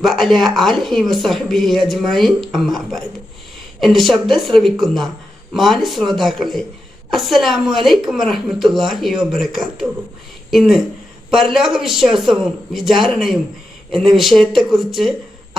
വ അലാ ആലിഹി വസഹബിഹി അജ്മഈൻ അമ്മാ ബഅദ്. എന്റെ ശബ്ദം ശ്രവിക്കുന്ന മാനശ്രോതാക്കളെ അസ്സലാമു അലൈക്കും വറഹമത്തല്ലാഹി വബറകാതുഹു ഇന്ന് പരലോക വിശ്വാസവും വിചാരണയും എന്ന വിഷയത്തെക്കുറിച്ച്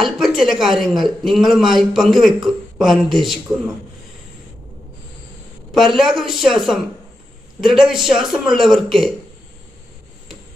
അല്പം ചില കാര്യങ്ങൾ നിങ്ങളുമായി പങ്കുവെക്കുവാൻ ഉദ്ദേശിക്കുന്നു. പരലോക വിശ്വാസം ദൃഢവിശ്വാസമുള്ളവർക്ക്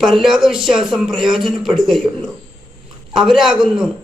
പരലോക വിശ്വാസം പ്രയോജനപ്പെടുകയുള്ളൂ. അവരാകുന്നു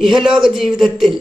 ഇഹലോക ജീവിതത്തിൽ.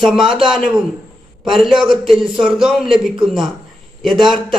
സമാധാനവും പരലോകത്തിൽ സ്വർഗവും ലഭിക്കുന്ന യഥാർത്ഥ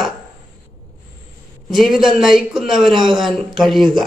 ജീവിതം നയിക്കുന്നവരാകാൻ കഴിയുക.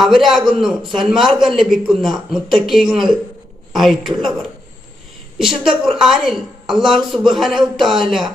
അവരാകുന്നു സന്മാർഗം ലഭിക്കുന്ന മുത്തക്കീങ്ങൾ ആയിട്ടുള്ളവർ. വിശുദ്ധ ഖുർആാനിൽ അള്ളാഹു സുബാനു താല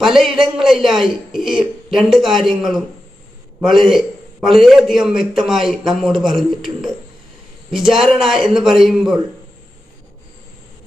പലയിടങ്ങളിലായി ഈ രണ്ട് കാര്യങ്ങളും വളരെ വളരെയധികം വ്യക്തമായി നമ്മോട് പറഞ്ഞിട്ടുണ്ട്. വിചാരണ എന്ന് പറയുമ്പോൾ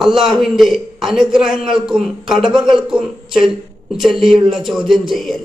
അള്ളാഹുവിന്റെ അനുഗ്രഹങ്ങൾക്കും കടമകൾക്കും ചൊല്ലിയുള്ള ചോദ്യം ചെയ്യൽ.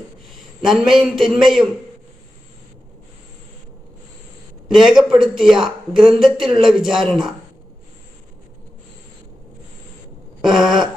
നന്മയും തിന്മയും രേഖപ്പെടുത്തിയ ഗ്രന്ഥത്തിലുള്ള വിചാരണ.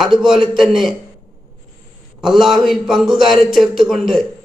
അതുപോലെ തന്നെ അള്ളാഹുവിൽ പങ്കുകാരെ ചേർത്തുകൊണ്ട്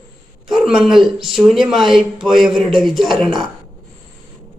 കർമ്മങ്ങൾ ശൂന്യമായി പോയവരുടെ വിചാരണ.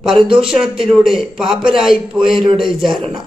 പരദൂഷണത്തിലൂടെ പാപ്പരായി പോയവരുടെ വിചാരണ.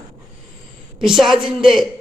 പിശാജിന്റെ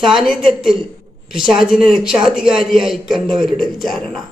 സാന്നിധ്യത്തിൽ പിശാചിനെ രക്ഷാധികാരിയായി കണ്ടവരുടെ വിചാരണ.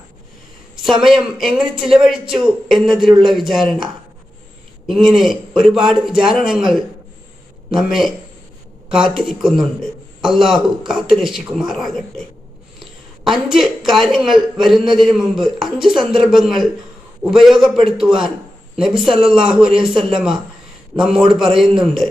സമയം എങ്ങനെ ചിലവഴിച്ചു എന്നതിലുള്ള വിചാരണ. ഇങ്ങനെ ഒരുപാട് വിചാരണങ്ങൾ നമ്മെ കാത്തിരിക്കുന്നുണ്ട്. അള്ളാഹു കാത്തുരക്ഷിക്കുമാറാകട്ടെ. അഞ്ച് കാര്യങ്ങൾ വരുന്നതിന് മുമ്പ് അഞ്ച് സന്ദർഭങ്ങൾ ഉപയോഗപ്പെടുത്തുവാൻ നബി സല്ലാഹു അലൈഹി വസല്ലമ നമ്മോട് പറയുന്നുണ്ട്.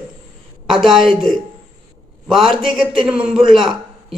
അതായത് വാർദ്ധക്യത്തിന് മുമ്പുള്ള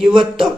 യുവത്വം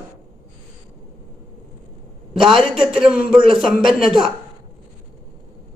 ദാരിദ്ര്യത്തിന് മുമ്പുള്ള സമ്പന്നത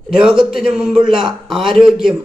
രോഗത്തിന് മുമ്പുള്ള ആരോഗ്യം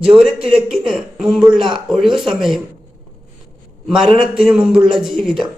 ജോലി തിരക്കിന് മുമ്പുള്ള ഒഴിവു സമയം മരണത്തിന് മുമ്പുള്ള ജീവിതം.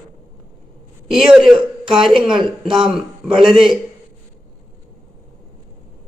ഈ ഒരു കാര്യങ്ങൾ നാം വളരെ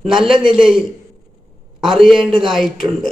നല്ല നിലയിൽ അറിയേണ്ടതായിട്ടുണ്ട്.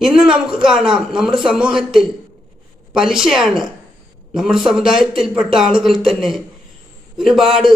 ഇന്ന് നമുക്ക് കാണാം നമ്മുടെ സമൂഹത്തിൽ പലിശയാണ് നമ്മുടെ സമുദായത്തിൽപ്പെട്ട ആളുകൾ തന്നെ ഒരുപാട്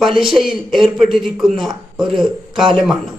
പലിശയിൽ ഏർപ്പെട്ടിരിക്കുന്ന ഒരു കാലമാണ്.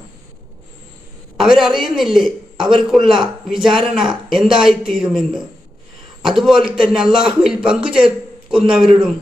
അവരറിയുന്നില്ലേ അവർക്കുള്ള വിചാരണ എന്തായിത്തീരുമെന്ന്? അതുപോലെ തന്നെ അള്ളാഹുവിൽ പങ്കുചേർക്കുന്നവരോടും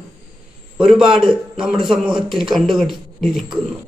ഒരുപാട് നമ്മുടെ സമൂഹത്തിൽ കണ്ടുകൊണ്ടിരിക്കുന്നു.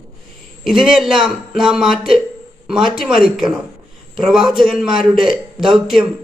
ഇതിനെല്ലാം നാം മാറ്റി മാറ്റിമറിക്കണം. പ്രവാചകന്മാരുടെ ദൗത്യം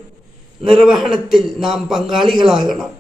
നിർവഹണത്തിൽ നാം പങ്കാളികളാകണം.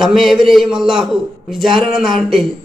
നമ്മെ ഏവരെയും അള്ളാഹു വിചാരണ നാട്ടിൽ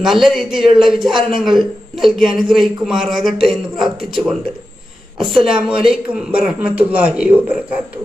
നല്ല രീതിയിലുള്ള വിചാരണകൾ നൽകി അനുഗ്രഹിക്കുമാറാകട്ടെ എന്ന് പ്രാർത്ഥിച്ചുകൊണ്ട് അസ്സലാമു അലൈക്കും വറഹ്മത്തുള്ളാഹി വബർക്കാത്തു